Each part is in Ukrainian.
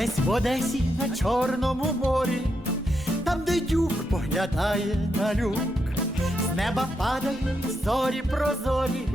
Десь в Одесі на Чорному морі, там, де дюк поглядає на люк, з неба падають зорі прозорі,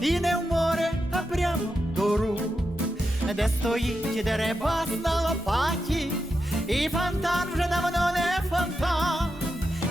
і не в море, а прямо до рук, де стоїть дерибас на лопаті, і фонтан вже давно не фонтан,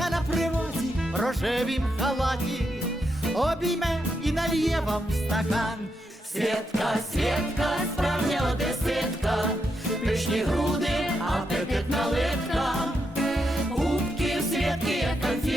а на привозі рожевім халаті. Обійме і нальє вам стакан. Свідка, свідка, справжня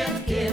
як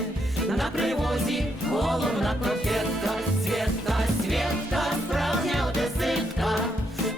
на привозі головна конфетка, свідка, свідка, справжня одеситка,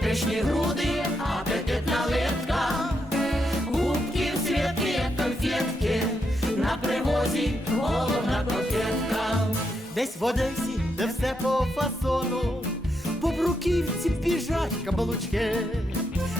пишні груди, апетитна литка, губки в свідки, конфетки, на привозі головна конфетка. Десь в Одесі, де все по фасону, по бруківці біжать каблучки,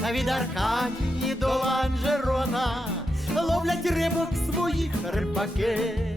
а від Аркадії до Ланжерона ловлять рибок своїх рибаки,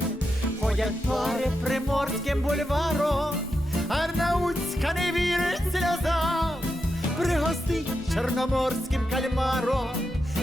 ходять пари приморським бульваром, Арнаутська не вірить сльозам, пригостить чорноморським кальмаром,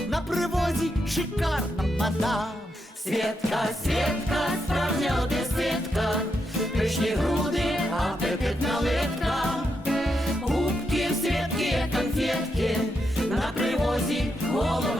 на привозі шикарна мадам. Свідка, свідка, справжня одеситка, пишні груди, апетитна литка, губки в свідки, як конфетки, на привозі головна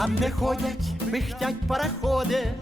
Там, де ходять, пихтять пароходи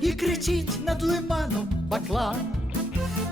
і кричить над лиманом баклан.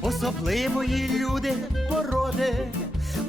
Особливої люди породи,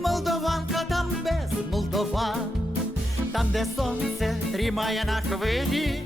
молдованка там без молдован, там, де сонце трімає на хвилі,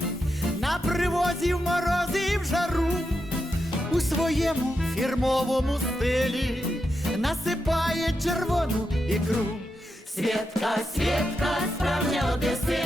на привозі в морозі і в жару, у своєму фірмовому стилі насипає червону ікру. Свідка, свідка, справжня одеситка,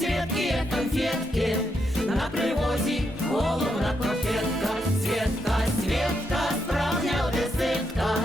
як конфетки, на привозі головна конфетка, Светка, Светка, справжня одеситка,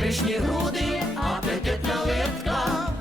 пишні груди, апетитна литка,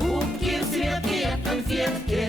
губки як конфетки,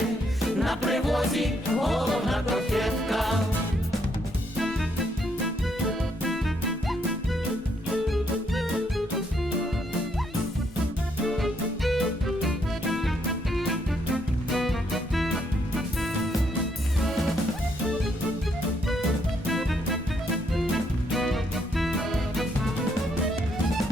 на привозі головна конфетка.